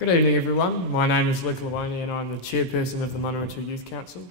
Good evening, everyone. My name is Luke Luoni, and I'm the chairperson of the Manawatu Youth Council.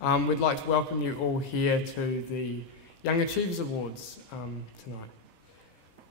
Um, we'd like to welcome you all here to the Young Achievers Awards um, tonight.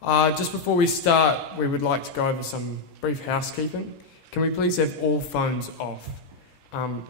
Uh, just before we start, we would like to go over some brief housekeeping. Can we please have all phones off? Um,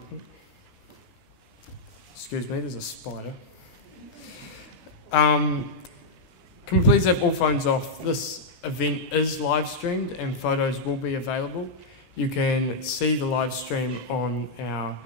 excuse me, there's a spider. Um, can we please have all phones off? This event is live streamed and photos will be available. You can see the live stream on our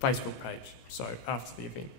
Facebook page, so after the event.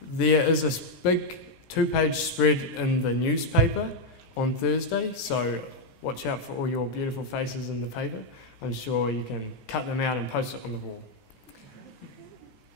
There is a big two page spread in the newspaper on Thursday, so watch out for all your beautiful faces in the paper. I'm sure you can cut them out and post it on the wall.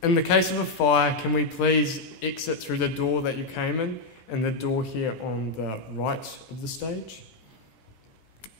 In the case of a fire, can we please exit through the door that you came in and the door here on the right of the stage?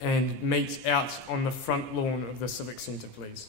And meet out on the front lawn of the Civic Centre, please.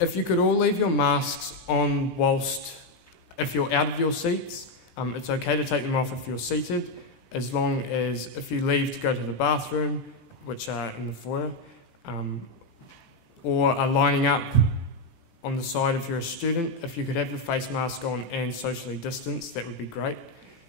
If you could all leave your masks on whilst, if you're out of your seats, um, it's okay to take them off if you're seated, as long as if you leave to go to the bathroom, which are in the foyer, um, or are lining up on the side if you're a student. If you could have your face mask on and socially distance, that would be great.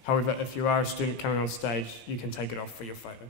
However, if you are a student coming on stage, you can take it off for your photo.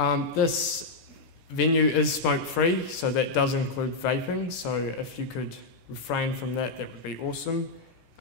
Um, this venue is smoke free, so that does include vaping. So if you could refrain from that, that would be awesome.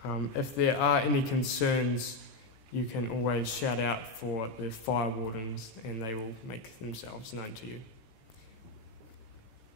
Um, if there are any concerns, you can always shout out for the fire wardens and they will make themselves known to you.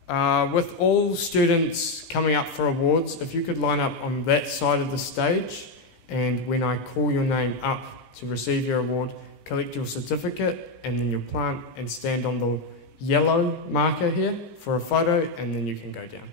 Uh, with all students coming up for awards, if you could line up on that side of the stage and when I call your name up to receive your award, collect your certificate and then you'll plant and stand on the yellow marker here for a photo and then you can go down.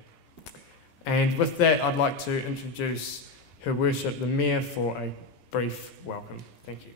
And with that, I'd like to introduce Her Worship the Mayor for a brief welcome. Thank you.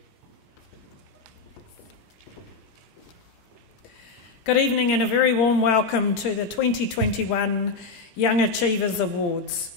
Good evening and a very warm welcome to the 2021 Young Achievers Awards.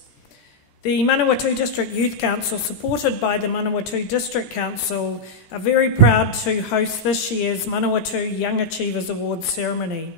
The Manawatu District Youth Council, supported by the Manawatu District Council, are very proud to host this year's Manawatu Young Achievers Awards ceremony.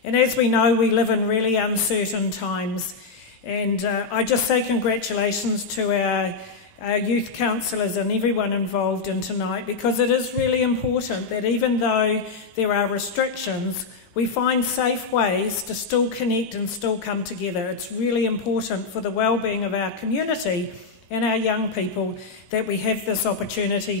And as we know, we live in really uncertain times. And uh, I just say congratulations to our, our youth councillors and everyone involved in tonight because it is really important that even though there are restrictions, we find safe ways to still connect and still come together. It's really important for the well-being of our community and our young people that we have this opportunity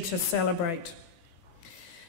to celebrate.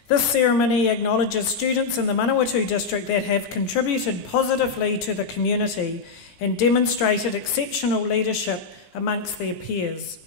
This ceremony acknowledges students in the Manawatu district that have contributed positively to the community and demonstrated exceptional leadership amongst their peers.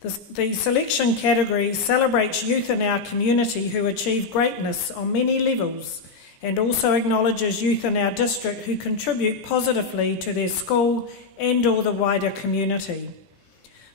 The, the, selection category celebrates youth in our community who achieve greatness on many levels and also acknowledges youth in our district who contribute positively to their school and or the wider community.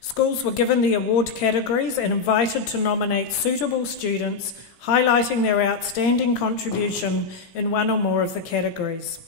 Schools were given the award categories and invited to nominate suitable students highlighting their outstanding contribution in one or more of the categories.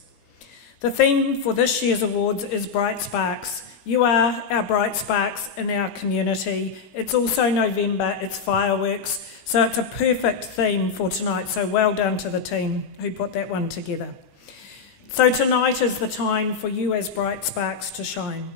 The theme for this year's awards is Bright Sparks. You are our bright sparks in our community. It's also November, it's fireworks, so it's a perfect theme for tonight. So well done to the team who put that one together. So tonight is the time for you as bright sparks to shine.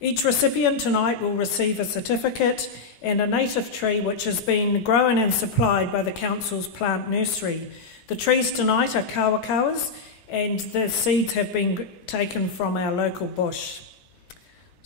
Each recipient tonight will receive a certificate and a native tree which has been grown and supplied by the Council's plant nursery. The trees tonight are kawakawas and the seeds have been taken from our local bush.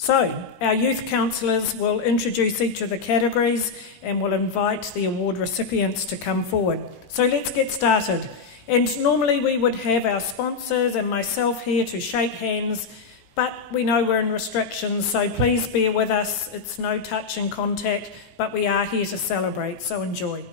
So, our youth councillors will introduce each of the categories and will invite the award recipients to come forward. So, let's get started. And normally we would have our sponsors and myself here to shake hands, but we know we're in restrictions, so please bear with us. It's no touch and contact, but we are here to celebrate, so enjoy.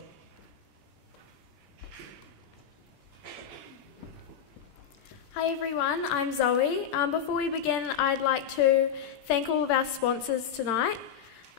Hi everyone, I'm Zoe. Um, before we begin, I'd like to thank all of our sponsors tonight.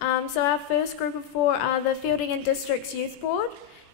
Um, so our first group of four are the Feilding and Districts Youth Board,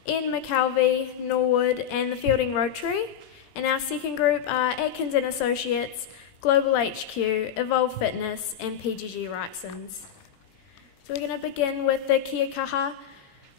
Ian McKelvie, Norwood and the Feilding Rotary. And our second group are Atkins and Associates, Global HQ, Evolve Fitness and PGG Wrightsons. So we're going to begin with the Kia Kaha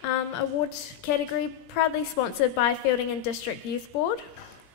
Um, award category proudly sponsored by Feilding and District Youth Board.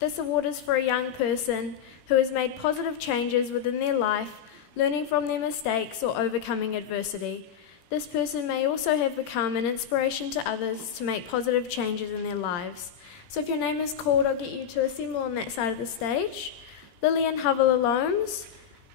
This award is for a young person who has made positive changes within their life, learning from their mistakes or overcoming adversity. This person may also have become an inspiration to others to make positive changes in their lives. So if your name is called, I'll get you to assemble on that side of the stage. Lillian Hovella Loams,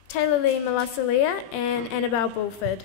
Taylor Lee Malasalia, and Annabelle Bulford.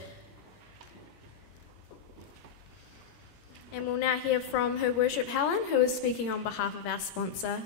And we'll now hear from Her Worship Helen, who is speaking on behalf of our sponsor.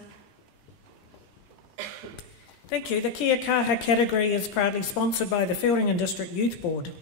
Thank you. The Kia Kaha category is proudly sponsored by the Feilding and District Youth Board.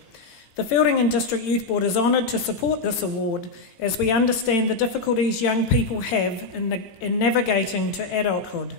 The Feilding and District Youth Board is honoured to support this award as we understand the difficulties young people have in, in navigating to adulthood.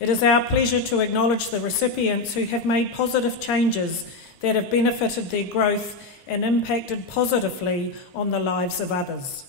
It is our pleasure to acknowledge the recipients who have made positive changes that have benefited their growth and impacted positively on the lives of others.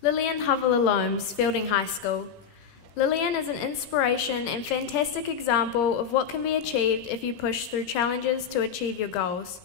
Lillian Hovella Loams, Feilding High School. Lillian is an inspiration and fantastic example of what can be achieved if you push through challenges to achieve your goals.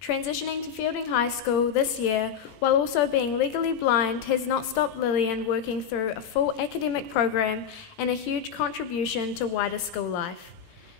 Transitioning to Feilding High School this year, while also being legally blind, has not stopped Lillian working through a full academic program and a huge contribution to wider school life.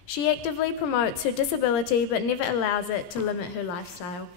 She actively promotes her disability but never allows it to limit her lifestyle.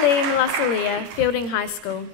Taylor Lee Malasalia, Feilding High School.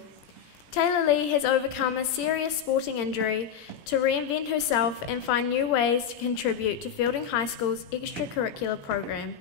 Taylor Lee has overcome a serious sporting injury to reinvent herself and find new ways to contribute to Feilding High School's extracurricular program.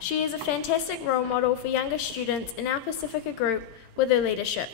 She is a fantastic role model for younger students in our Pacifica group with her leadership.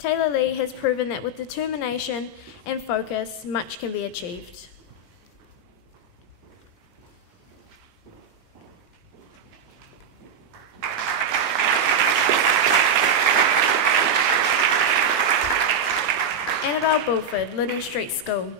Taylor Lee has proven that with determination and focus, much can be achieved. Annabelle Bulford, Lytton Street School.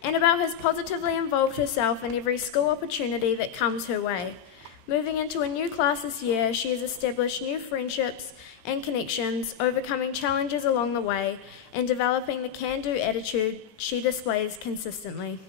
Annabelle has positively involved herself in every school opportunity that comes her way. Moving into a new class this year, she has established new friendships and connections, overcoming challenges along the way, and developing the can do attitude she displays consistently.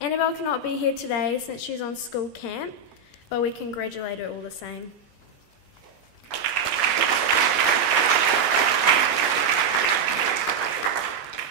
Annabelle cannot be here today since she's on school camp, but we congratulate her all the same.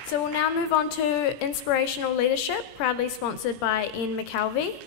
So we'll now move on to Inspirational Leadership, proudly sponsored by Ian McKelvie.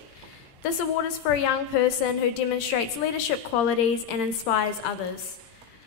This award is for a young person who demonstrates leadership qualities and inspires others.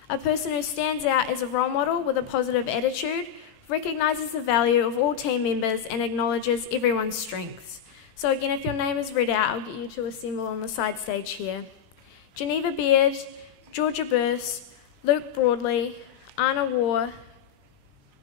A person who stands out as a role model with a positive attitude, recognises the value of all team members, and acknowledges everyone's strengths. So, again, if your name is read out, I'll get you to assemble on the side stage here. Geneva Beard, Georgia Burse, Luke Broadley, Anna War,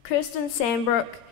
Kirsten Sandbrook,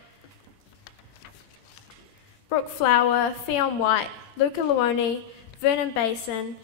Brooke Flower, Fion White, Luca Luoni, Vernon Basin,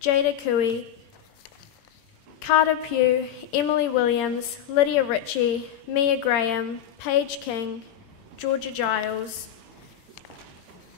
Jada Cooey, Carter Pugh, Emily Williams, Lydia Ritchie, Mia Graham, Paige King, Georgia Giles,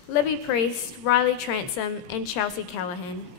Libby Priest, Riley Transom, and Chelsea Callahan.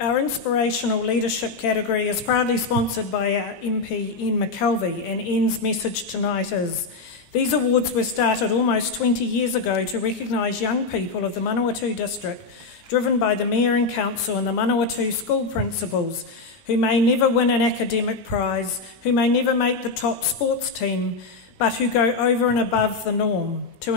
Our inspirational leadership category is proudly sponsored by our MP Ian McKelvie, and Ian's message tonight is these awards were started almost 20 years ago to recognise young people of the Manawatu district, driven by the Mayor and Council and the Manawatu school principals, who may never win an academic prize, who may never make the top sports team, but who go over and above the norm to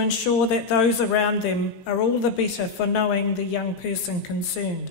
ensure that those around them are all the better for knowing the young person concerned.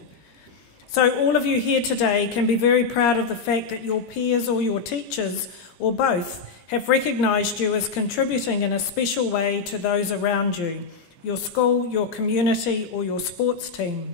So, all of you here today can be very proud of the fact that your peers or your teachers, or both, have recognised you as contributing in a special way to those around you your school, your community, or your sports team.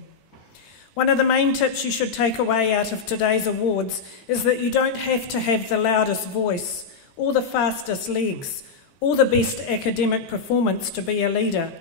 One of the main tips you should take away out of today's awards is that you don't have to have the loudest voice, or the fastest legs, or the best academic performance to be a leader.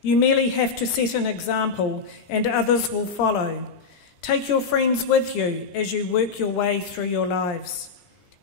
You merely have to set an example, and others will follow. Take your friends with you as you work your way through your lives.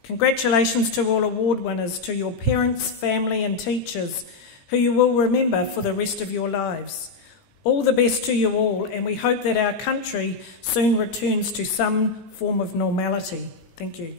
Congratulations to all award winners, to your parents, family, and teachers, who you will remember for the rest of your lives. All the best to you all, and we hope that our country soon returns to some form of normality. Thank you.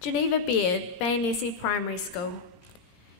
Geneva Beard, Bainesse Primary School.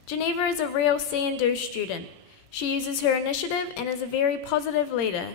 Geneva is a real see and do student. She uses her initiative and is a very positive leader.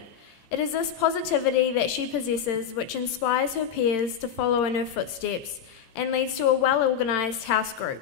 It is this positivity that she possesses which inspires her peers to follow in her footsteps and leads to a well organised house group.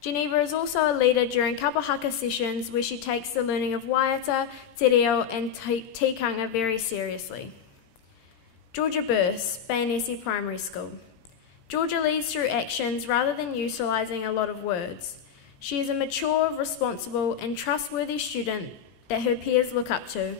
Geneva is also a leader during kapahaka sessions where she takes the learning of waiata, te reo and tikanga very seriously. Georgia Burse, Bainesse Primary School. Georgia leads through actions rather than utilising a lot of words. She is a mature, responsible, and trustworthy student that her peers look up to.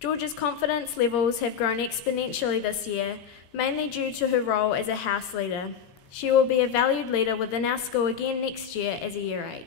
Georgia's confidence levels have grown exponentially this year, mainly due to her role as a house leader. She will be a valued leader within our school again next year as a Year 8.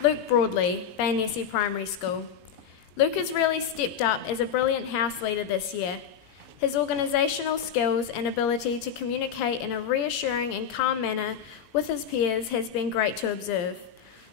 Luke Broadley, Bainesse Primary School. Luke has really stepped up as a brilliant house leader this year. His organisational skills and ability to communicate in a reassuring and calm manner with his peers has been great to observe.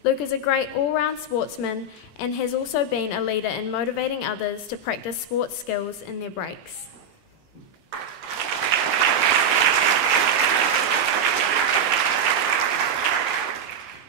Luke is a great all round sportsman and has also been a leader in motivating others to practice sports skills in their breaks.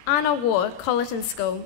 Anna War, Colyton School.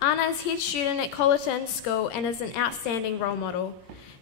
Anna is head student at Colyton School and is an outstanding role model.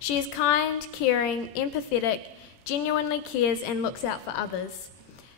She is kind, caring, empathetic, genuinely cares and looks out for others.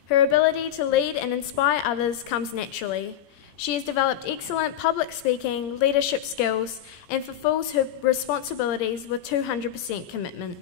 Her ability to lead and inspire others comes naturally. She has developed excellent public speaking, leadership skills, and fulfills her responsibilities with 200% commitment.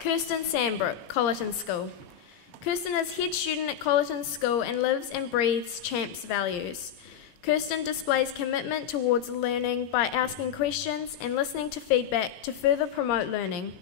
Kirsten Sandbrook, Colyton School. Kirsten is head student at Colyton School and lives and breathes Champs values. Kirsten displays commitment towards learning by asking questions and listening to feedback to further promote learning.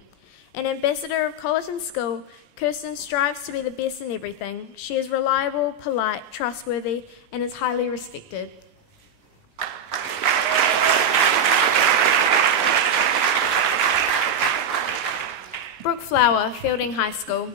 An ambassador of Colyton School, Kirsten strives to be the best in everything. She is reliable, polite, trustworthy, and is highly respected. Brooke Flower, Feilding High School.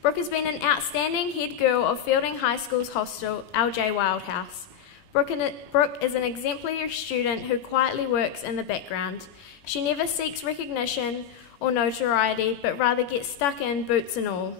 Brooke has been an outstanding head girl of Feilding High School's hostel, LJ Wildhouse. Brooke, Brooke is an exemplary student who quietly works in the background. She never seeks recognition or notoriety, but rather gets stuck in, boots and all.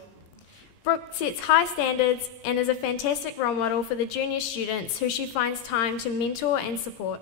Brooke sets high standards and is a fantastic role model for the junior students who she finds time to mentor and support.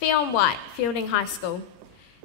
Theon White, Feilding High School.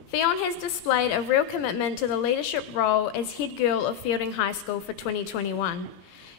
Theon has displayed a real commitment to the leadership role as head girl of Feilding High School for 2021.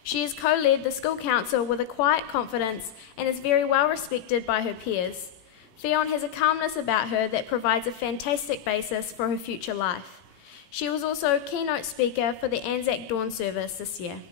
She has co led the school council with a quiet confidence and is very well respected by her peers. Theon has a calmness about her that provides a fantastic basis for her future life. She was also a keynote speaker for the Anzac Dawn service this year.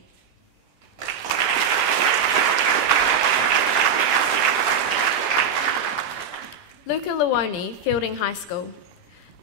Luca Luoni, Feilding High School.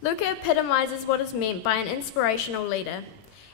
Luca epitomises what is meant by an inspirational leader.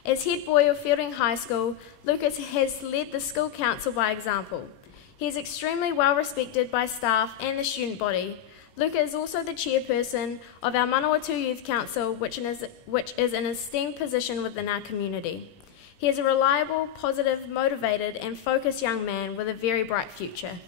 As head boy of Feilding High School, Lucas has led the school council by example. He is extremely well respected by staff and the student body. Luca is also the chairperson of our Manawatu Youth Council, which is, which is an esteemed position within our community. He is a reliable, positive, motivated, and focused young man with a very bright future.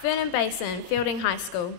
Vernon Basin, Feilding High School.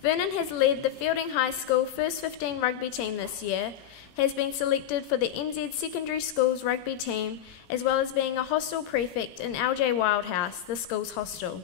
Vernon has led the Feilding High School First 15 rugby team this year, has been selected for the NZ Secondary Schools rugby team, as well as being a hostel prefect in LJ Wildhouse, the school's hostel.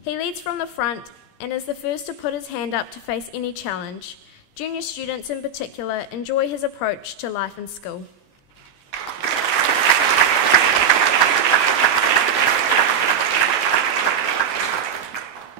He leads from the front and is the first to put his hand up to face any challenge. Junior students in particular enjoy his approach to life in school.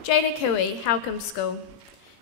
Jada Cooey, Halcombe School.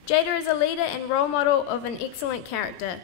Jada is a leader and role model of an excellent character.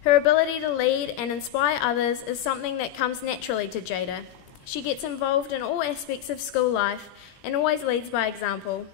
Her ability to lead and inspire others is something that comes naturally to Jada. She gets involved in all aspects of school life and always leads by example.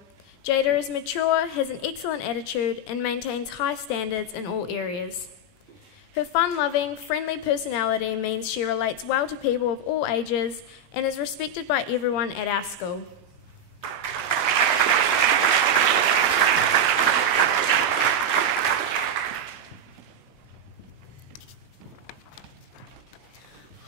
Jada is mature, has an excellent attitude, and maintains high standards in all areas. Her fun loving, friendly personality means she relates well to people of all ages and is respected by everyone at our school.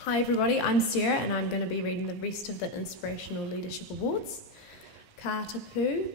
Hi everybody, I'm Sarah and I'm going to be reading the rest of the Inspirational Leadership Awards. Carter Poo,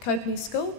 Copenhagen School.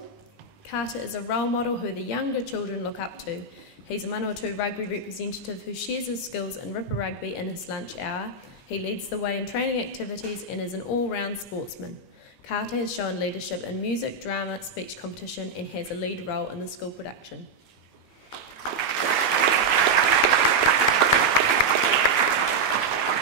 Carter is a role model who the younger children look up to. He's a Manawatu rugby representative who shares his skills in Ripper Rugby in his lunch hour. He leads the way in training activities and is an all-round sportsman. Carter has shown leadership in music, drama, speech competition and has a lead role in the school production.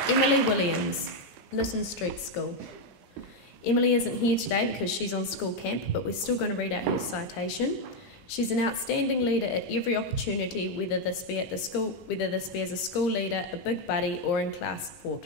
Emily Williams, Lytton Street School. Emily isn't here today because she's on school camp, but we're still going to read out her citation. She's an outstanding leader at every opportunity, whether this be at the school, whether this be as a school leader, a big buddy, or in class support.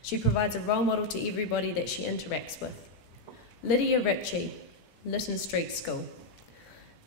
She provides a role model to everybody that she interacts with. Lydia Ritchie, Lytton Street School.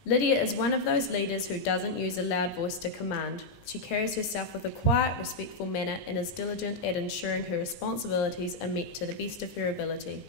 Lydia is one of those leaders who doesn't use a loud voice to command. She carries herself with a quiet, respectful manner and is diligent at ensuring her responsibilities are met to the best of her ability.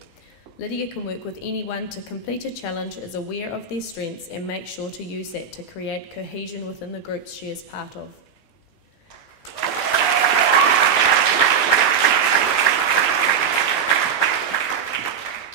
Lydia can work with anyone to complete a challenge, is aware of their strengths, and makes sure to use that to create cohesion within the groups she is part of.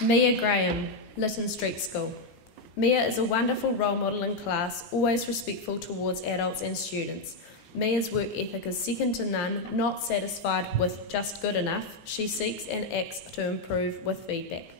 Mia Graham, Lytton Street School. Mia is a wonderful role model in class, always respectful towards adults and students. Mia's work ethic is second to none, not satisfied with just good enough. She seeks and acts to improve with feedback.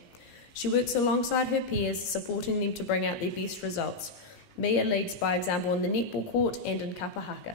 She works alongside her peers, supporting them to bring out their best results. Mia leads by example in the netball court and in kapahaka.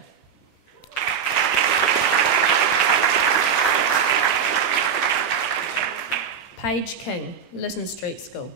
Paige King, Lytton Street School.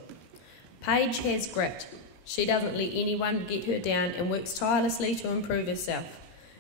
Paige has grit. She doesn't let anyone get her down and works tirelessly to improve herself.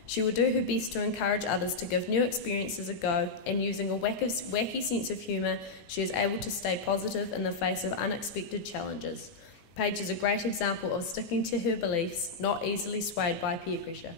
She will do her best to encourage others to give new experiences a go, and using a wacky sense of humour, she is able to stay positive in the face of unexpected challenges. Paige is a great example of sticking to her beliefs, not easily swayed by peer pressure.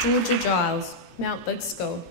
Georgia Giles, Mount Biggs School.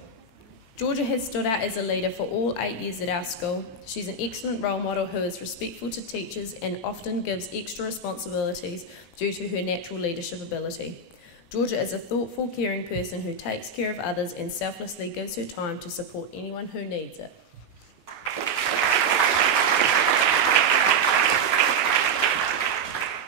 Georgia has stood out as a leader for all eight years at our school. She's an excellent role model who is respectful to teachers and often gives extra responsibilities due to her natural leadership ability. Georgia is a thoughtful, caring person who takes care of others and selflessly gives her time to support anyone who needs it.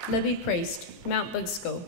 Libby Priest, Mount Biggs School.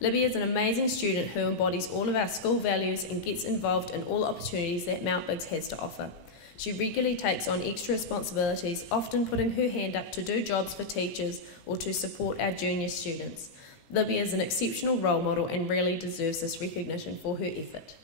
Libby is an amazing student who embodies all of our school values and gets involved in all opportunities that Mount Biggs has to offer. She regularly takes on extra responsibilities, often putting her hand up to do jobs for teachers or to support our junior students. Libby is an exceptional role model and really deserves this recognition for her effort.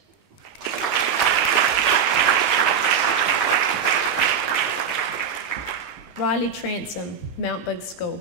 Riley Transom, Mount Biggs School.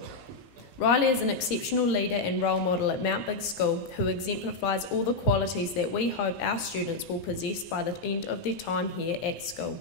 Riley is an exceptional leader and role model at Mount Biggs School who exemplifies all the qualities that we hope our students will possess by the end of their time here at school.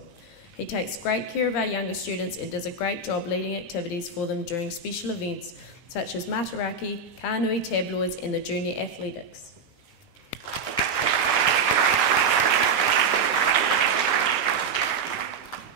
He takes great care of our younger students and does a great job leading activities for them during special events such as Matariki, Kānui tabloids and the junior athletics.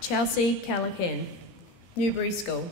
Chelsea Callaghan, Newbury School.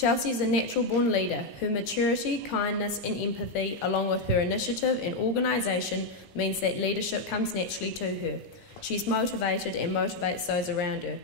Chelsea is a natural born leader. Her maturity, kindness, and empathy, along with her initiative and organisation, means that leadership comes naturally to her. She's motivated and motivates those around her.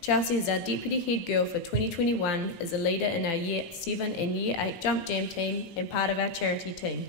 Chelsea is our deputy head girl for 2021, is a leader in our Year 7 and Year 8 Jump Jam team, and part of our charity team.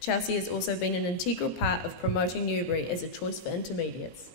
Chelsea has also been an integral part of promoting Newbury as a choice for intermediates.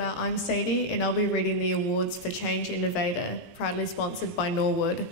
I'm Sadie and I'll be reading the awards for Change Innovator, proudly sponsored by Norwood.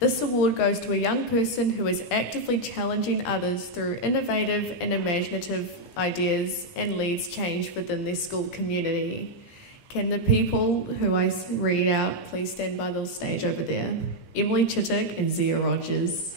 This award goes to a young person who is actively challenging others through innovative and imaginative ideas and leads change within their school community. Can the people who I read out please stand by the stage over there? Emily Chittick and Zia Rogers.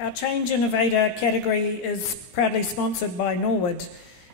Our Change Innovator category is proudly sponsored by Norwood,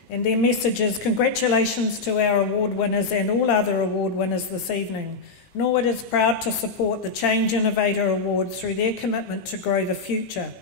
and their message is congratulations to our award winners and all other award winners this evening. Norwood is proud to support the Change Innovator Award through their commitment to grow the future.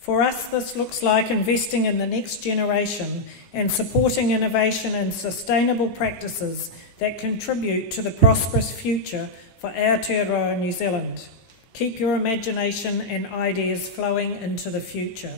For us, this looks like investing in the next generation and supporting innovation and sustainable practices that contribute to the prosperous future for Aotearoa New Zealand. Keep your imagination and ideas flowing into the future.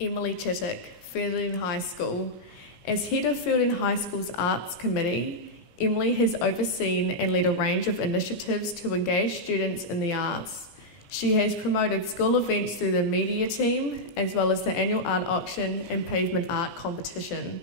Emily Chittick, Feilding High School. As head of Feilding High School's Arts Committee, Emily has overseen and led a range of initiatives to engage students in the arts. She has promoted school events through the media team, as well as the annual art auction and pavement art competition.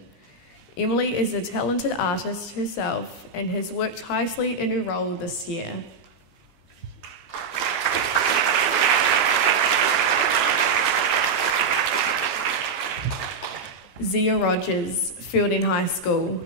Emily is a talented artist herself and has worked tirelessly in her role this year. Zia Rogers, Feilding High School.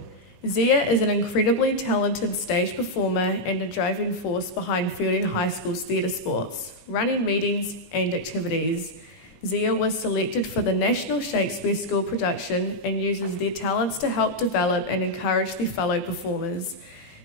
Zia is an incredibly talented stage performer and a driving force behind Feilding High School's theatre sports, running meetings and activities. Zia was selected for the National Shakespeare School production and uses their talents to help develop and encourage their fellow performers.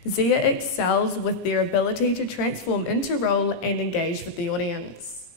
Zia excels with their ability to transform into role and engage with the audience.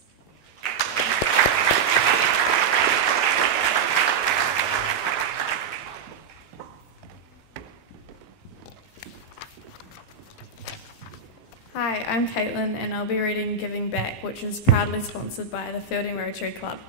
Hi, I'm Caitlin and I'll be reading Giving Back, which is proudly sponsored by the Feilding Rotary Club.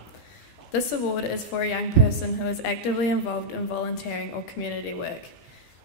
This award is for a young person who is actively involved in volunteering or community work.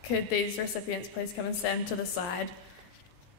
Could these recipients please come and stand to the side?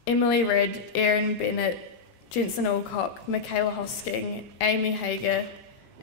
Emily Ridd, Erin Bennett, Jensen Alcock, Michaela Hosking, Amy Hager,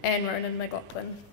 and Ronan McLaughlin.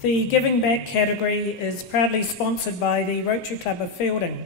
The Giving Back category is proudly sponsored by the Rotary Club of Feilding.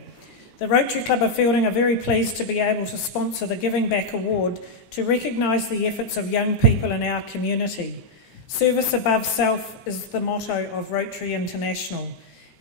The Rotary Club of Feilding are very pleased to be able to sponsor the Giving Back Award to recognise the efforts of young people in our community. Service above self is the motto of Rotary International,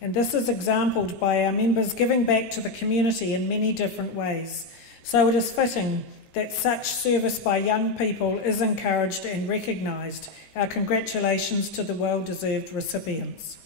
and this is exampled by our members giving back to the community in many different ways. So it is fitting that such service by young people is encouraged and recognised our congratulations to the well deserved recipients.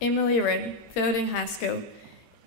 Emily Ridd, Feilding High School.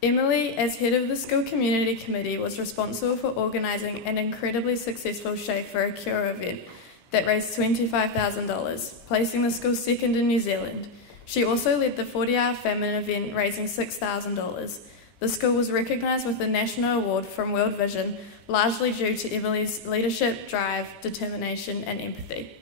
Emily, as head of the school community committee, was responsible for organising an incredibly successful Shave for a Cure event that raised $25,000, placing the school second in New Zealand. She also led the 40 hour famine event, raising $6,000. The school was recognised with a national award from World Vision, largely due to Emily's leadership, drive, determination, and empathy.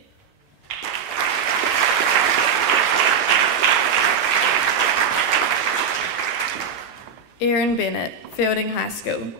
Erin Bennett, Feilding High School.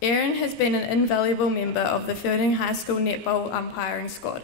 Erin has been an invaluable member of the Feilding High School netball umpiring squad,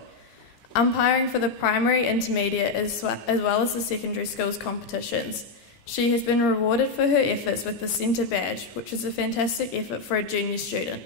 umpiring for the primary, intermediate, as well as the secondary schools competitions. She has been rewarded for her efforts with the Centre Badge, which is a fantastic effort for a junior student.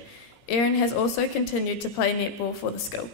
Erin has also continued to play netball for the school.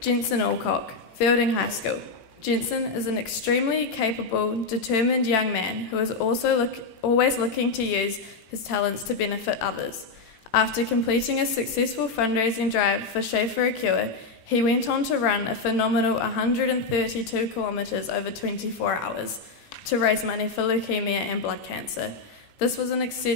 Jensen Alcock, Feilding High School. Jensen is an extremely capable, determined young man who is also look, always looking to use his talents to benefit others. After completing a successful fundraising drive for for Cure, he went on to run a phenomenal 132 kilometres over 24 hours to raise money for leukemia and blood cancer. This was an ex-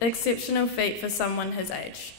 exceptional feat for someone his age.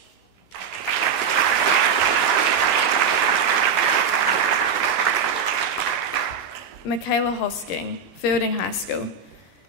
Michaela Hosking, Feilding High School.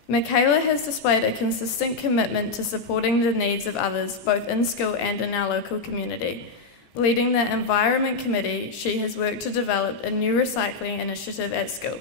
Michaela has displayed a consistent commitment to supporting the needs of others both in school and in our local community. Leading the Environment Committee, she has worked to develop a new recycling initiative at school.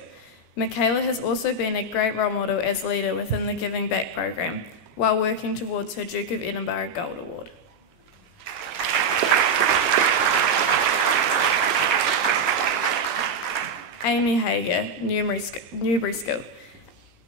Michaela has also been a great role model as leader within the Giving Back program, while working towards her Duke of Edinburgh Gold Award. Amy Hager, Newbury, Newbury School.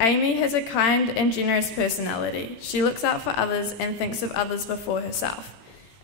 Amy has a kind and generous personality. She looks out for others and thinks of others before herself.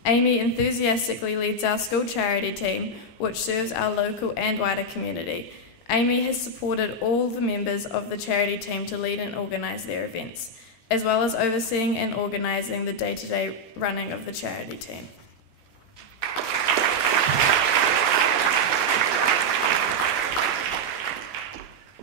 Amy enthusiastically leads our school charity team, which serves our local and wider community. Amy has supported all the members of the charity team to lead and organise their events, as well as overseeing and organising the day to day running of the charity team.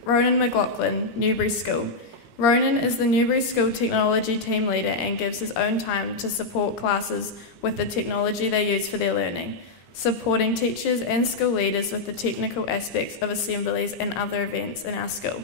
Ronan McLaughlin, Newbury School. Ronan is the Newbury School Technology Team Leader and gives his own time to support classes with the technology they use for their learning, supporting teachers and school leaders with the technical aspects of assemblies and other events in our school.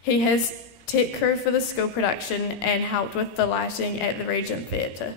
He has tech crew for the school production and helped with the lighting at the Regent Theatre.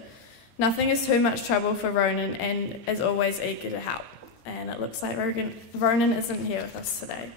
Nothing is too much trouble for Ronan and is always eager to help. And it looks like Ronan isn't here with us today.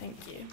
Thank you.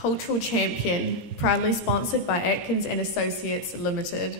Cultural Champion, proudly sponsored by Atkins and Associates Limited.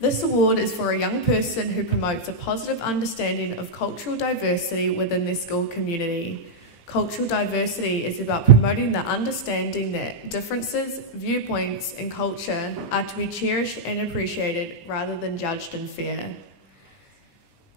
This award is for a young person who promotes a positive understanding of cultural diversity within their school community. Cultural diversity is about promoting the understanding that differences, viewpoints, and culture are to be cherished and appreciated rather than judged and fear.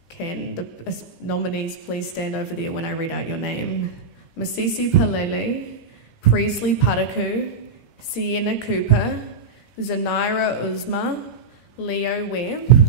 Can the nominees please stand over there when I read out your name? Masisi Palele, Priestley Padaku, Sienna Cooper, Zanira Uzma, Leo Webb,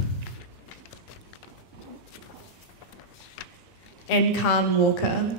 and Khan Walker.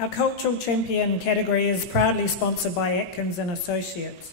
Our Cultural Champion category is proudly sponsored by Atkins and Associates.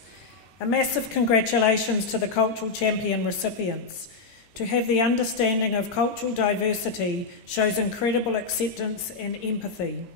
A massive congratulations to the Cultural Champion recipients. To have the understanding of cultural diversity shows incredible acceptance and empathy.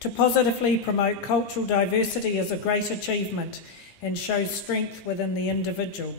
To positively promote cultural diversity is a great achievement and shows strength within the individual.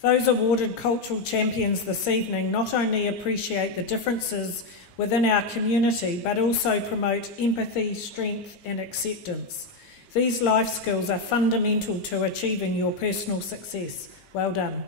Those awarded Cultural Champions this evening not only appreciate the differences within our community but also promote empathy, strength, and acceptance. These life skills are fundamental to achieving your personal success. Well done.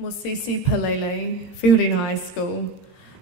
Mosisi Palele, Feilding High School.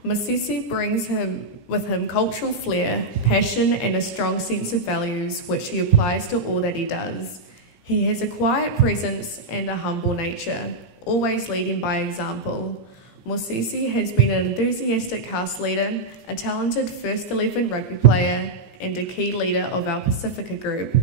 Mosisi brings him with him cultural flair, passion, and a strong sense of values, which he applies to all that he does. He has a quiet presence and a humble nature, always leading by example. Mosisi has been an enthusiastic house leader, a talented first 11 rugby player, and a key leader of our Pacifica group.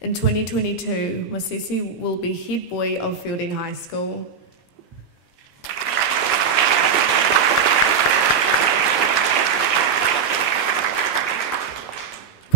In 2022, Mosisi will be head boy of Feilding High School.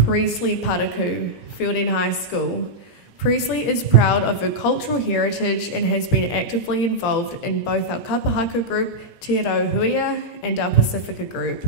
Priestley Padaku, Feilding High School. Priestley is proud of her cultural heritage and has been actively involved in both our Kapahaka group, Te Huia, and our Pacifica group.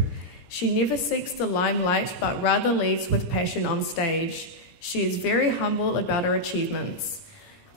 She never seeks the limelight but rather leads with passion on stage. She is very humble about her achievements.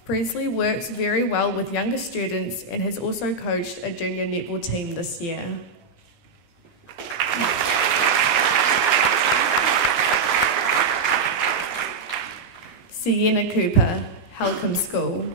Priestley works very well with younger students and has also coached a junior netball team this year. Sienna Cooper, Halcombe School.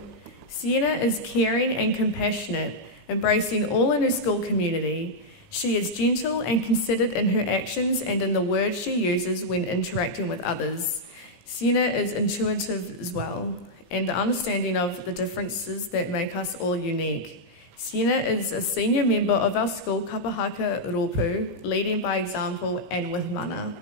Sienna is caring and compassionate, embracing all in her school community. She is gentle and considered in her actions and in the words she uses when interacting with others. Sienna is intuitive as well, and the understanding of the differences that make us all unique. Sienna is a senior member of our school Kapahaka Ropu, leading by example and with mana.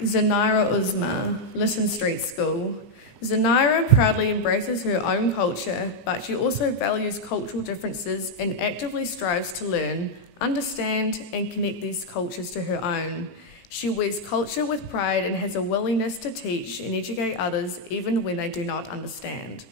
Zanira Uzma, Lytton Street School. Zanira proudly embraces her own culture, but she also values cultural differences and actively strives to learn, understand, and connect these cultures to her own. She wears culture with pride and has a willingness to teach and educate others even when they do not understand.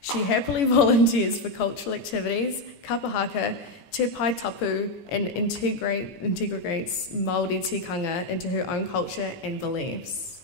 She happily volunteers for cultural activities, kapahaka, te pai tapu and integrate, integrates Māori tikanga into her own culture and beliefs.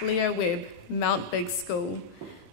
Leo Webb, Mount Biggs School.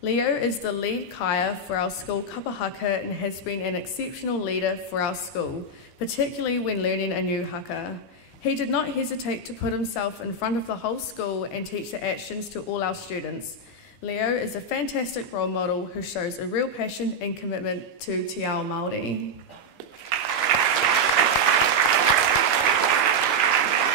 Leo is the lead kaea for our school kapahaka and has been an exceptional leader for our school, particularly when learning a new haka. He did not hesitate to put himself in front of the whole school and teach the actions to all our students. Leo is a fantastic role model who shows a real passion and commitment to Te Ao Māori.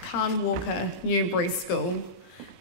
Khan Walker, Newbury School.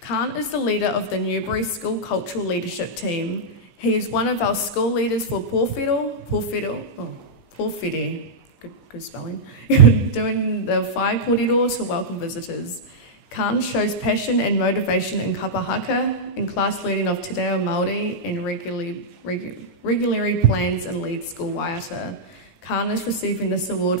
Khan is the leader of the Newbury School Cultural Leadership Team. He is one of our school leaders for Porfido, Porfido, oh, Porfidi, good, good spelling, doing the five corridors to welcome visitors. Khan shows passion and motivation in kapahaka, in class leading of Te Reo Māori, and regularly, regu- regularly plans and leads school waiata. Khan is receiving this award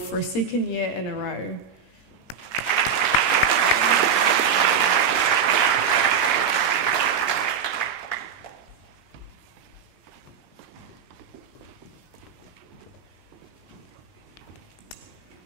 for a second year in a row.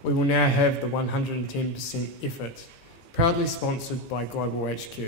We will now have the 110% effort, proudly sponsored by Global HQ.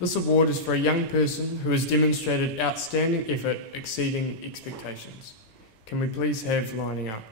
This award is for a young person who has demonstrated outstanding effort exceeding expectations. Can we please have lining up?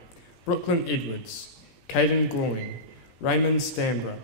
Brooklyn Edwards, Caden Gloin, Raymond Stambra,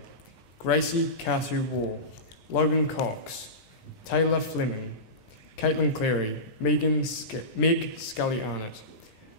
Gracie Carthew Wall, Logan Cox, Taylor Fleming, Caitlin Cleary, Megan Sc- Meg Scully Arnott,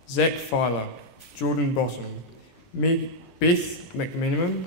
Zach Filer, Jordan Bottom, Meg Beth McMenamin,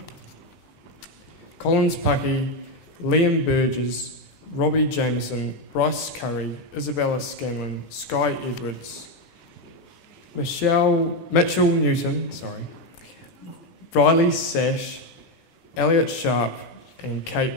Collins Pucky, Liam Burgess, Robbie Jameson, Bryce Curry, Isabella Scanlon, Sky Edwards, Michelle Mitchell Newton, sorry, Riley Sash, Elliot Sharp, and Kate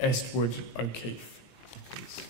Astwood O'Keefe. please.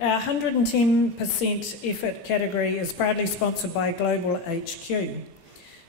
Our 110% effort category is proudly sponsored by Global HQ.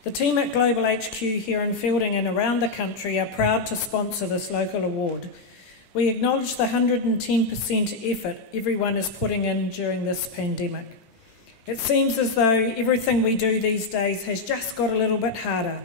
The team at Global HQ here in Feilding and around the country are proud to sponsor this local award. We acknowledge the 110% effort everyone is putting in during this pandemic. It seems as though everything we do these days has just got a little bit harder.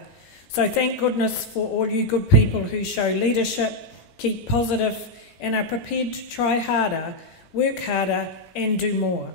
So thank goodness for all you good people who show leadership, keep positive, and are prepared to try harder work harder and do more.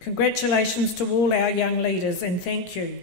Congratulations to all our young leaders and thank you.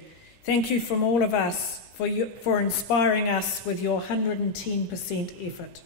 Thank you from all of us for, you, for inspiring us with your 110% effort.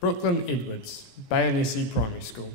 Brooklyn Edwards, Bainesse Primary School.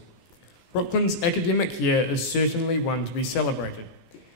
Brooklyn's academic year is certainly one to be celebrated.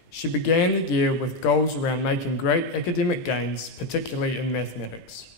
She began the year with goals around making great academic gains, particularly in mathematics.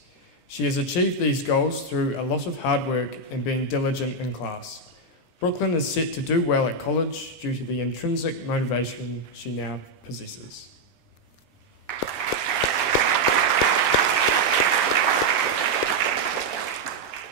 She has achieved these goals through a lot of hard work and being diligent in class. Brooklyn is set to do well at college due to the intrinsic motivation she now possesses.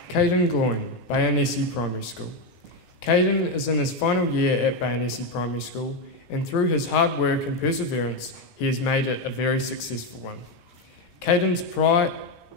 Caden Gloin, Bainesse Primary School. Caden is in his final year at Bainesse Primary School, and through his hard work and perseverance, he has made it a very successful one. Caden's pride,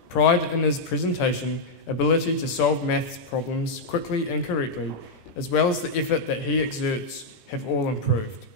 pride in his presentation, ability to solve maths problems quickly and correctly, as well as the effort that he exerts, have all improved.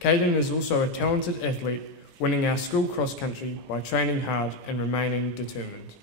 Caden is also a talented athlete, winning our school cross country by training hard and remaining determined.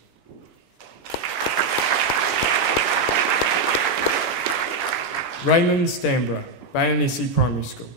Raymond Stambra, Bainesse Primary School.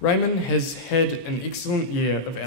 Raymond has had an excellent year of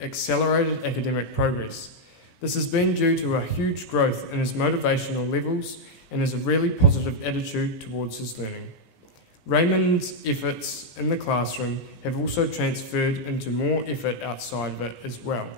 accelerated academic progress. This has been due to a huge growth in his motivational levels and has a really positive attitude towards his learning. Raymond's efforts in the classroom have also transferred into more effort outside of it as well.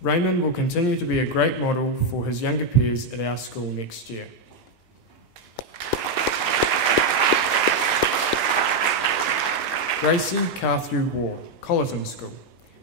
Raymond will continue to be a great model for his younger peers at our school next year. Gracie Carthew Ward, Colyton School.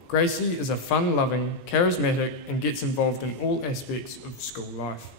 Gracie is a fun loving, charismatic, and gets involved in all aspects of school life.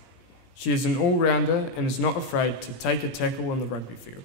She is an all rounder and is not afraid to take a tackle on the rugby field.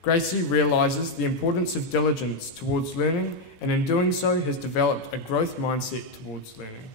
Gracie realises the importance of diligence towards learning and in doing so has developed a growth mindset towards learning.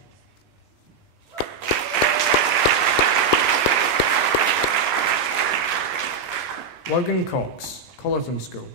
Logan Cox, Colyton School.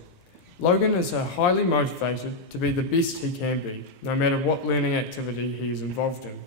Logan is highly motivated to be the best he can be, no matter what learning activity he is involved in.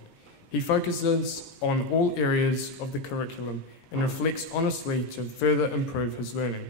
He focuses on all areas of the curriculum and reflects honestly to further improve his learning.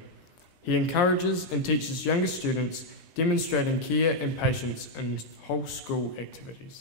He encourages and teaches younger students, demonstrating care and patience in whole school activities.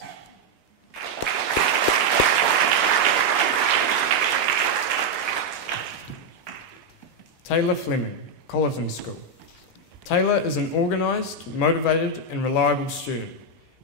Taylor Fleming, Colyton School. Taylor is an organised, motivated, and reliable student.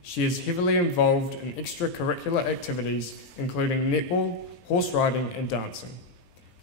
She is heavily involved in extracurricular activities, including netball, horse riding, and dancing.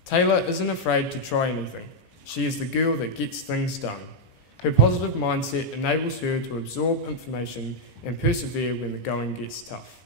Taylor isn't afraid to try anything. She is the girl that gets things done. Her positive mindset enables her to absorb information and persevere when the going gets tough.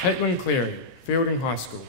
Caitlin Cleary, Feilding High School.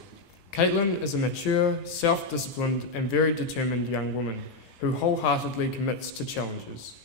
Caitlin is a mature, self disciplined, and very determined young woman who wholeheartedly commits to challenges.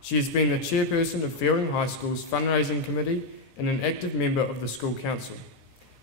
She has been the chairperson of Feilding High School's fundraising committee and an active member of the school council.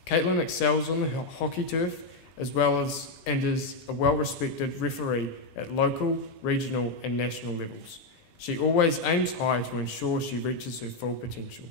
Caitlin excels on the hockey turf as well as and is a well respected referee at local, regional, and national levels. She always aims high to ensure she reaches her full potential.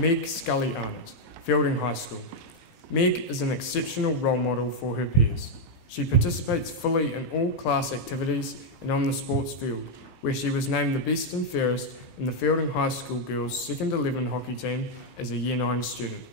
Meg Scully Arnott, Feilding High School. Meg is an exceptional role model for her peers. She participates fully in all class activities and on the sports field, where she was named the best and fairest in the Feilding High School girls' second 11 hockey team as a Year 9 student.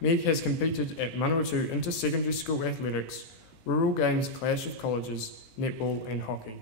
Meg has competed at Manawatu Inter-Secondary School Athletics, Rural Games Clash of Colleges, netball and hockey.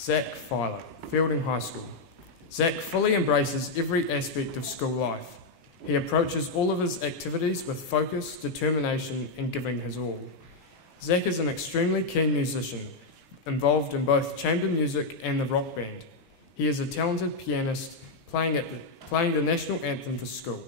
Zach Filer, Feilding High School. Zach fully embraces every aspect of school life. He approaches all of his activities with focus, determination, and giving his all. Zach is an extremely keen musician, involved in both chamber music and the rock band. He is a talented pianist playing, at the, playing the national anthem for school.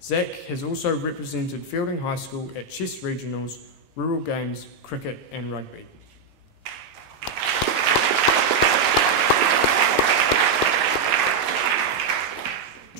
Zach has also represented Feilding High School at chess regionals, rural games, cricket, and rugby.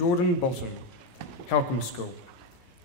Jordan Bolton, Halcombe School.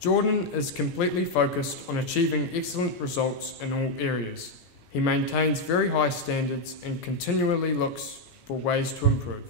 Jordan is completely focused on achieving excellent results in all areas. He maintains very high standards and continually looks for ways to improve.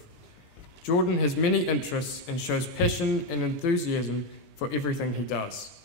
Jordan has many interests and shows passion and enthusiasm for everything he does.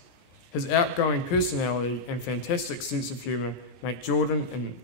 His outgoing personality and fantastic sense of humour make Jordan an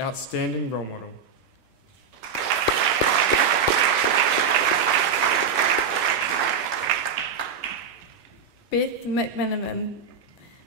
outstanding role model. Beth McMiniman.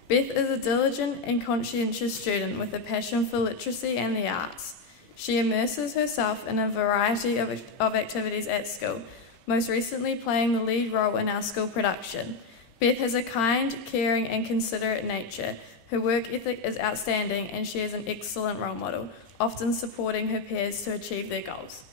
Beth is a diligent and conscientious student with a passion for literacy and the arts. She immerses herself in a variety of, of activities at school, most recently playing the lead role in our school production. Beth has a kind, caring, and considerate nature. Her work ethic is outstanding, and she is an excellent role model, often supporting her peers to achieve their goals.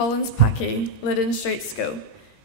Collins Paki, Lytton Street School.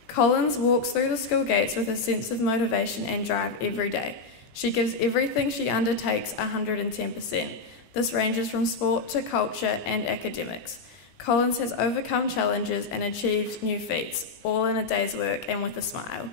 Collins walks through the school gates with a sense of motivation and drive every day. She gives everything she undertakes 110%. This ranges from sport to culture and academics. Collins has overcome challenges and achieved new feats, all in a day's work and with a smile.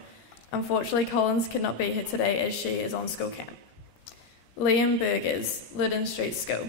Unfortunately, Collins cannot be here today as she is on school camp. Liam Burgess, Lytton Street School.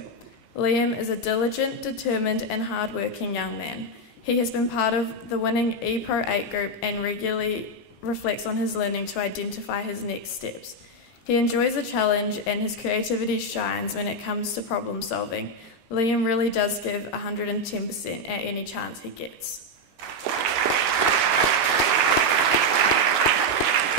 Liam is a diligent, determined, and hard-working young man. He has been part of the winning ePro 8 group and regularly reflects on his learning to identify his next steps. He enjoys a challenge and his creativity shines when it comes to problem solving. Liam really does give 110% at any chance he gets.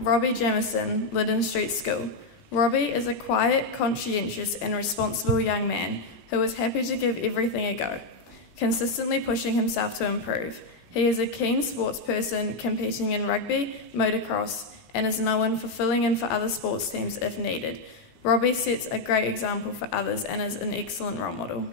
Robbie Jamison, Lytton Street School. Robbie is a quiet, conscientious, and responsible young man who is happy to give everything a go consistently pushing himself to improve. He is a keen sports person competing in rugby, motocross, and is known for filling in for other sports teams if needed. Robbie sets a great example for others and is an excellent role model.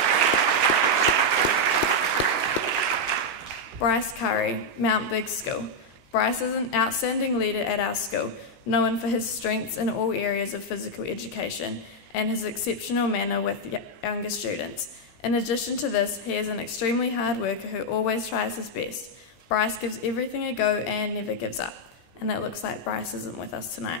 Bryce Curry, Mount Biggs School. Bryce is an outstanding leader at our school, known for his strengths in all areas of physical education and his exceptional manner with younger students. In addition to this, he is an extremely hard worker who always tries his best. Bryce gives everything a go and never gives up. And that looks like Bryce isn't with us tonight.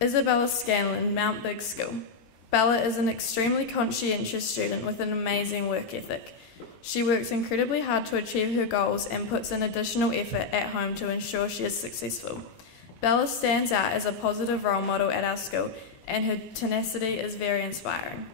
Isabella Scanlon, Mount Bigg School. Bella is an extremely conscientious student with an amazing work ethic. She works incredibly hard to achieve her goals and puts in additional effort at home to ensure she is successful. Bella stands out as a positive role model at our school, and her tenacity is very inspiring.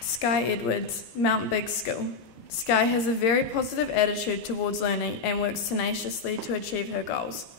Sky Edwards, Mount Bigg School. Sky has a very positive attitude towards learning and works tenaciously to achieve her goals.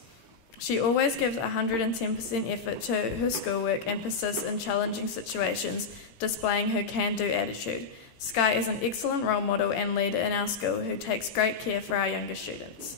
She always gives 110% effort to her schoolwork and persists in challenging situations, displaying her can do attitude. Sky is an excellent role model and leader in our school who takes great care for our younger students.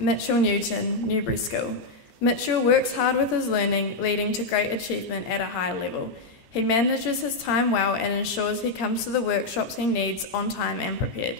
Mitchell Newton, Newbury School. Mitchell works hard with his learning, leading to great achievement at a high level. He manages his time well and ensures he comes to the workshops he needs on time and prepared.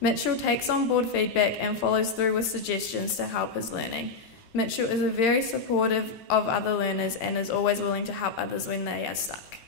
Mitchell takes on board feedback and follows through with suggestions to help his learning. Mitchell is a very supportive of other learners and is always willing to help others when they are stuck.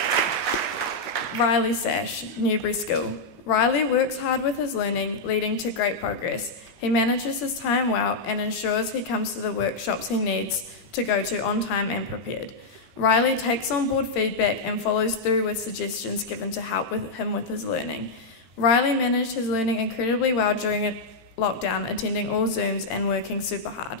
Riley Sash, Newbury School. Riley works hard with his learning, leading to great progress. He manages his time well and ensures he comes to the workshops he needs to go to on time and prepared. Riley takes on board feedback and follows through with suggestions given to help with him with his learning. Riley managed his learning incredibly well during lockdown, attending all Zooms and working super hard.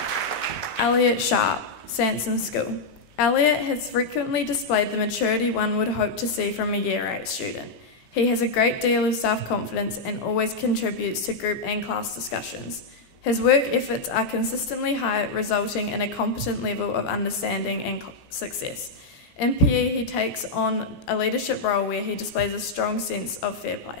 Elliot Sharp, Sanson School. Elliot has frequently displayed the maturity one would hope to see from a Year 8 student. He has a great deal of self confidence and always contributes to group and class discussions. His work efforts are consistently high, resulting in a competent level of understanding and success. In PE, he takes on a leadership role where he displays a strong sense of fair play.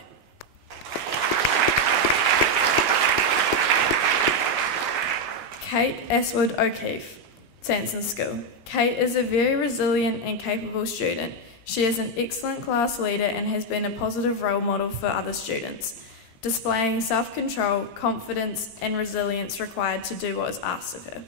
Kate Aswood O'Keefe, Sanson School. Kate is a very resilient and capable student. She is an excellent class leader and has been a positive role model for other students, displaying self control, confidence, and resilience required to do what is asked of her.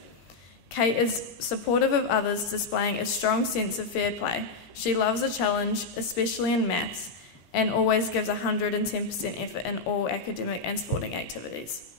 Kate is supportive of others, displaying a strong sense of fair play. She loves a challenge, especially in maths, and always gives 110% effort in all academic and sporting activities.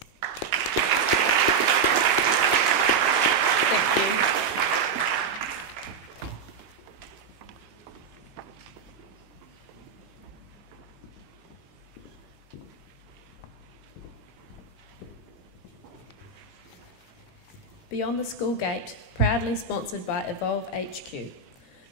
Beyond the School Gate, proudly sponsored by Evolve HQ.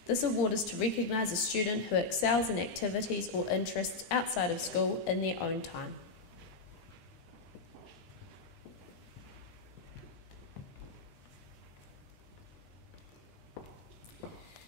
This award is to recognise a student who excels in activities or interests outside of school in their own time.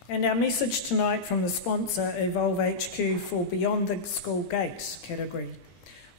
And our message tonight from the sponsor, Evolve HQ, for Beyond the School Gate category.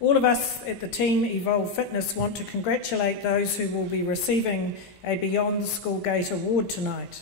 All of us at the team Evolve Fitness want to congratulate those who will be receiving a Beyond the School Gate award tonight.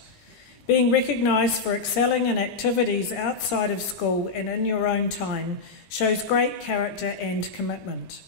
Being recognised for excelling in activities outside of school and in your own time shows great character and commitment.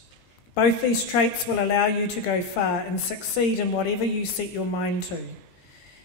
Both these traits will allow you to go far and succeed in whatever you set your mind to.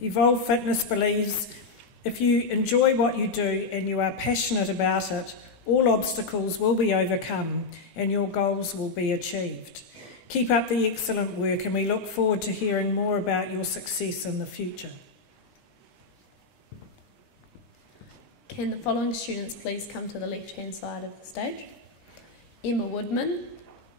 Evolve Fitness believes if you enjoy what you do and you are passionate about it, all obstacles will be overcome and your goals will be achieved. Keep up the excellent work, and we look forward to hearing more about your success in the future. Can the following students please come to the left hand side of the stage? Emma Woodman,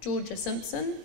Georgia Simpson,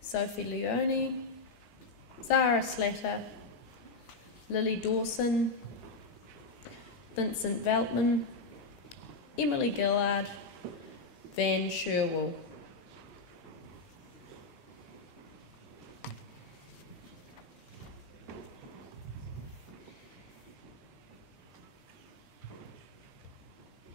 Sophie Leone, Zara Slatter, Lily Dawson, Vincent Veltman, Emily Gillard, Van Sherwell.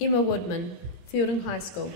Emma Woodman, Feilding High School.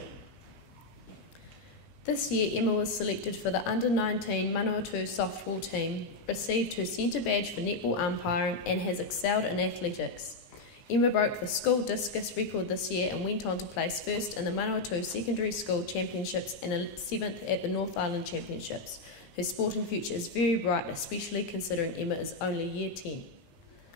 This year, Emma was selected for the under 19 Manawatu softball team, received her centre badge for netball umpiring, and has excelled in athletics. Emma broke the school discus record this year and went on to place first in the Manawatu Secondary School Championships and seventh at the North Island Championships. Her sporting future is very bright, especially considering Emma is only year 10.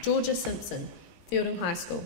Georgia Simpson, Feilding High School.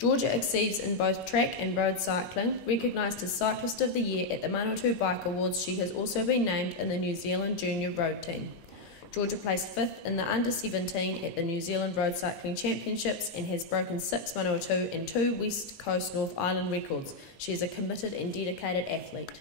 Georgia exceeds in both track and road cycling. Recognised as Cyclist of the Year at the Manawatu Bike Awards, she has also been named in the New Zealand Junior Road Team. Georgia placed fifth in the under 17 at the New Zealand Road Cycling Championships and has broken six Manawatu and two West Coast North Island records. She is a committed and dedicated athlete.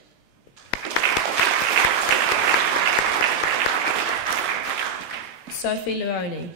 Sophie Leone,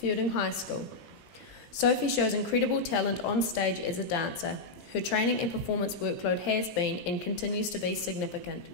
Feilding High School. Sophie shows incredible talent on stage as a dancer. Her training and performance workload has been and continues to be significant.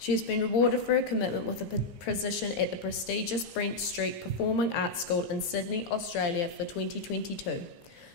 She has been rewarded for her commitment with a position at the prestigious Brent Street Performing Arts School in Sydney, Australia for 2022.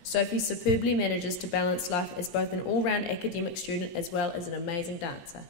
Sophie superbly manages to balance life as both an all round academic student as well as an amazing dancer.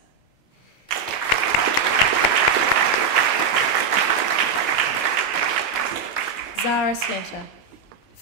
Zara Slatter.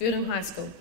Feilding High School.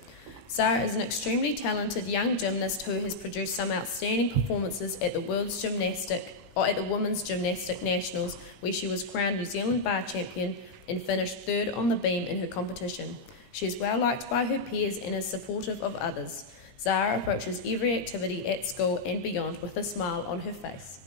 Sarah is an extremely talented young gymnast who has produced some outstanding performances at the World's Gymnastic or at the Women's Gymnastic Nationals, where she was crowned New Zealand bar champion and finished third on the beam in her competition. She is well liked by her peers and is supportive of others. Zara approaches every activity at school and beyond with a smile on her face.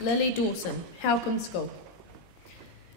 Lily Dawson, Halcombe School.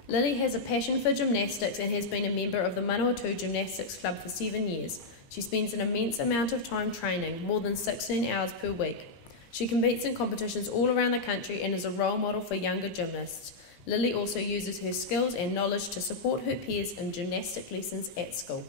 Lily has a passion for gymnastics and has been a member of the Manawatu Gymnastics Club for seven years. She spends an immense amount of time training, more than 16 hours per week. She competes in competitions all around the country and is a role model for younger gymnasts. Lily also uses her skills and knowledge to support her peers in gymnastic lessons at school.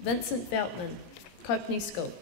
Vincent Veltman, Copenhagen School.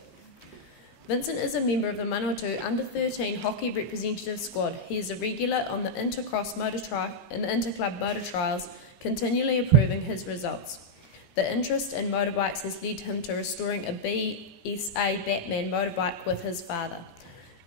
Vincent is a member of the Manawatu Under 13 hockey representative squad. He is a regular on the Intercross motor tri- the Interclub motor trials, continually improving his results. The interest in motorbikes has led him to restoring a BSA Bantam motorbike with his father.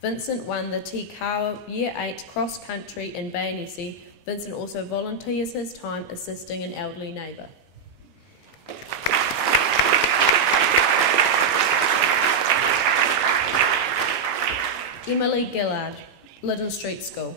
Vincent won the Te Kawa Year 8 cross country in Bainesse. Vincent also volunteers his time assisting an elderly neighbour. Emily Gillard, Lytton Street School.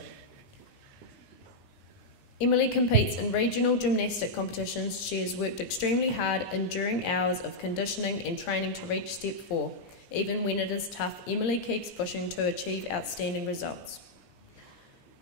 Emily competes in regional gymnastic competitions. She has worked extremely hard, enduring hours of conditioning and training to reach step four. Even when it is tough, Emily keeps pushing to achieve outstanding results.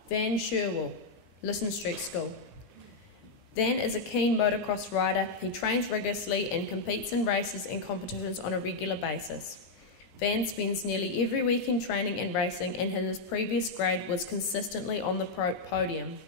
Van Sherwell, Lytton Street School. Van is a keen motocross rider. He trains rigorously and competes in races and competitions on a regular basis. Van spends nearly every week in training and racing, and in his previous grade was consistently on the podium.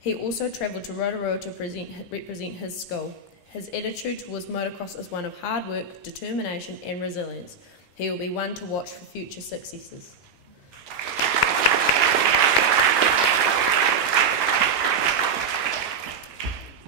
He also travelled to Rotorua to present, represent his school. His attitude towards motocross is one of hard work, determination, and resilience. He will be one to watch for future successes.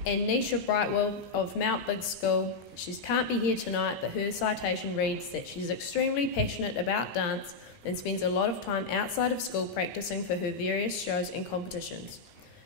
And Nisha Brightwell of Mount Biggs School. She can't be here tonight, but her citation reads that she's extremely passionate about dance and spends a lot of time outside of school practicing for her various shows and competitions.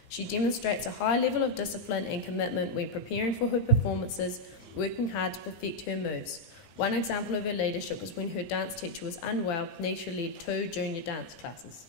She demonstrates a high level of discipline and commitment when preparing for her performances, working hard to perfect her moves. One example of her leadership was when her dance teacher was unwell, Nisha led two junior dance classes.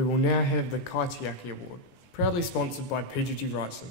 We will now have the Kaitiaki Award, proudly sponsored by PGG Wrightson.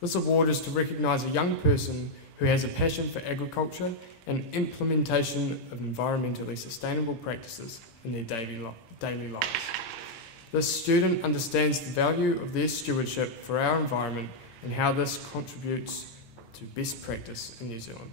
This award is to recognise a young person who has a passion for agriculture and implementation of environmentally sustainable practices in their daily, daily lives. This student understands the value of their stewardship for our environment and how this contributes to best practice in New Zealand.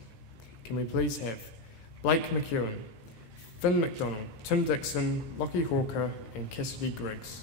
Can we please have Blake McEwen, Finn McDonald, Tim Dixon, Lockie Hawker, and Cassidy Griggs.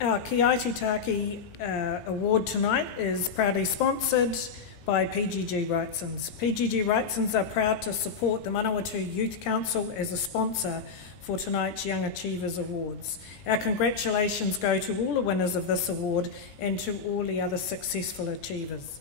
Our Kaitiaki uh, award tonight is proudly sponsored by PGG Wrightsons. PGG Wrightsons are proud to support the Manawatu Youth Council as a sponsor for tonight's Young Achievers Awards. Our congratulations go to all the winners of this award and to all the other successful achievers.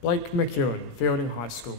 Blake McEwen, Feilding High School.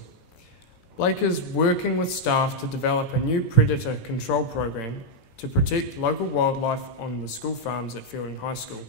Blake is working with staff to develop a new predator control program to protect local wildlife on the school farms at Feilding High School.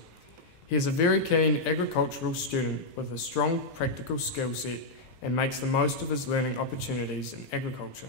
He is a very keen agricultural student with a strong practical skill set and makes the most of his learning opportunities in agriculture.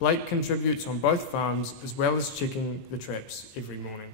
Blake contributes on both farms as well as checking the traps every morning.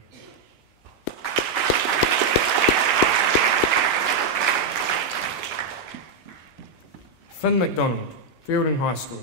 Finn McDonald, Feilding High School.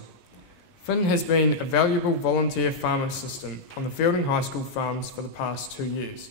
Finn has been a valuable volunteer farm assistant on the Feilding High School farms for the past two years.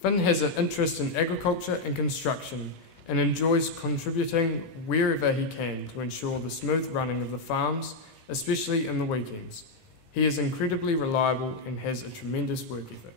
Finn has an interest in agriculture and construction and enjoys contributing wherever he can to ensure the smooth running of the farms, especially in the weekends. He is incredibly reliable and has a tremendous work ethic.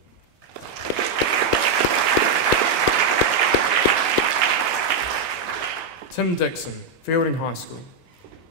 Tim Dixon, Feilding High School.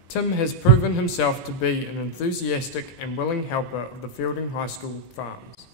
Tim has proven himself to be an enthusiastic and willing helper of the Feilding High School farms.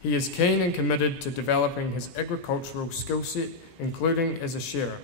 He is keen and committed to developing his agricultural skill set, including as a shearer.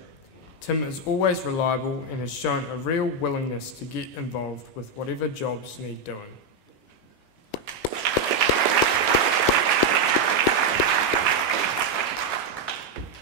Tim is always reliable and has shown a real willingness to get involved with whatever jobs need doing.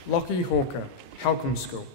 Lockie Hawker, Halcombe School.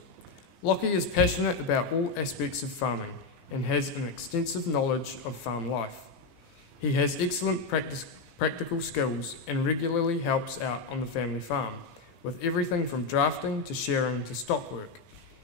Lockie is passionate about all aspects of farming and has an extensive knowledge of farm life. He has excellent practice, practical skills and regularly helps out on the family farm, with everything from drafting to shearing to stock work.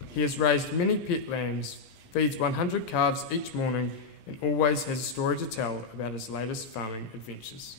He has raised many pet lambs, feeds 100 calves each morning, and always has a story to tell about his latest farming adventures.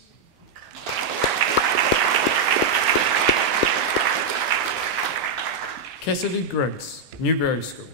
Cassidy Griggs, Newbury School.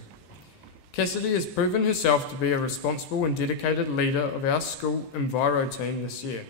Cassidy has proven herself to be a responsible and dedicated leader of our school Enviro team this year.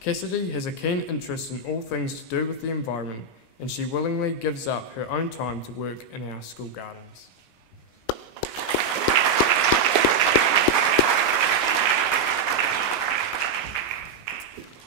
Cassidy has a keen interest in all things to do with the environment and she willingly gives up her own time to work in our school gardens.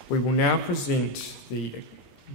We will now present the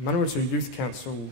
Manawatu Youth Council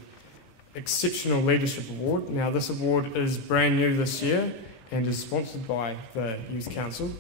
Exceptional Leadership Award. Now, this award is brand new this year and is sponsored by the Youth Council.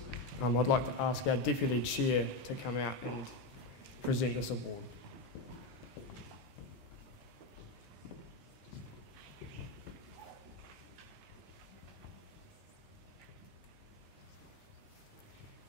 Um, I'd like to ask our Deputy Chair to come out and present this award.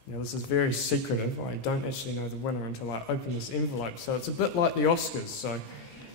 Now, this is very secretive. I don't actually know the winner until I open this envelope, so it's a bit like the Oscars. So,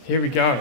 here we go.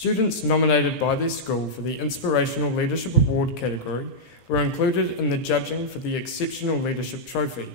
Students nominated by their school for the Inspirational Leadership Award category were included in the judging for the Exceptional Leadership Trophy.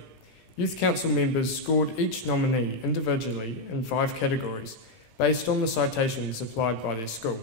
Youth Council members scored each nominee individually in five categories based on the citations supplied by their school.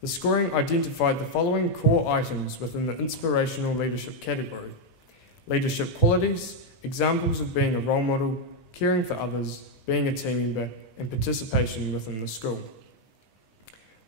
The scoring identified the following core items within the inspirational leadership category leadership qualities, examples of being a role model, caring for others, being a team member, and participation within the school.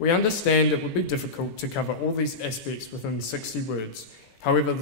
We understand it would be difficult to cover all these aspects within 60 words. However,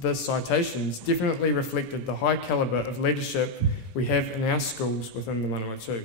the citations definitely reflected the high calibre of leadership we have in our schools within the Manawatu.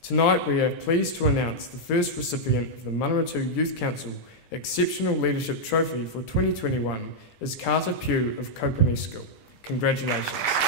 Tonight, we are pleased to announce the first recipient of the Manawatu Youth Council Exceptional Leadership Trophy for 2021 is Carter Pugh of Kopane School. Congratulations.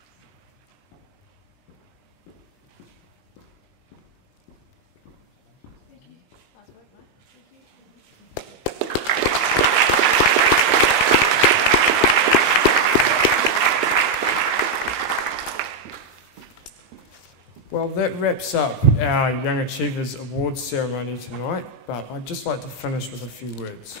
Wraps up our Young Achievers Awards ceremony tonight, but I'd just like to finish with a few words.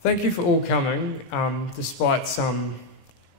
Thank you for all coming, um, despite some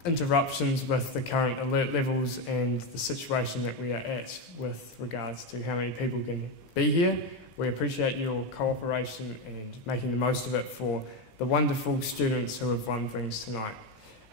interruptions with the current alert levels and the situation that we are at with regards to how many people can be here. We appreciate your cooperation and making the most of it for the wonderful students who have won things tonight.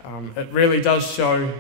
Um, it really does show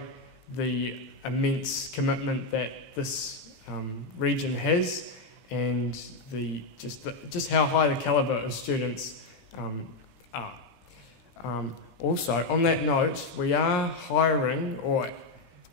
the immense commitment that this um, region has and the, just, the, just how high the calibre of students um, are. Um, also, on that note, we are hiring or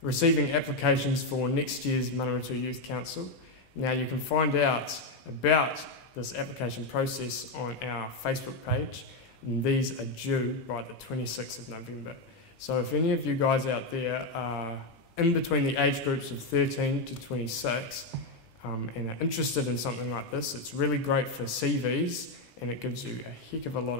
receiving applications for next year's Manawatu Youth Council. Now, you can find out about this application process on our Facebook page, and these are due by the 26th of November. So, if any of you guys out there are in between the age groups of 13 to 26 um, and are interested in something like this, it's really great for CVs and it gives you a heck of a lot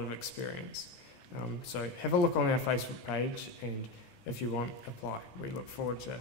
of experience. Um, so have a look on our Facebook page and if you want, apply. We look forward to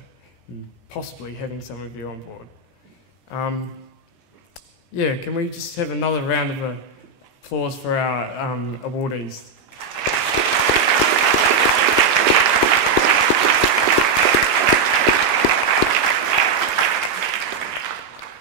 possibly having some of you on board. Um, yeah, can we just have another round of applause for our um, awardees?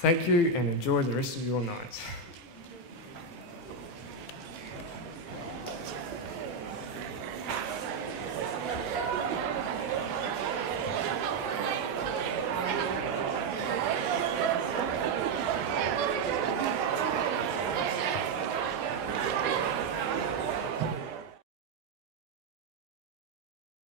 Thank you and enjoy the rest of your night.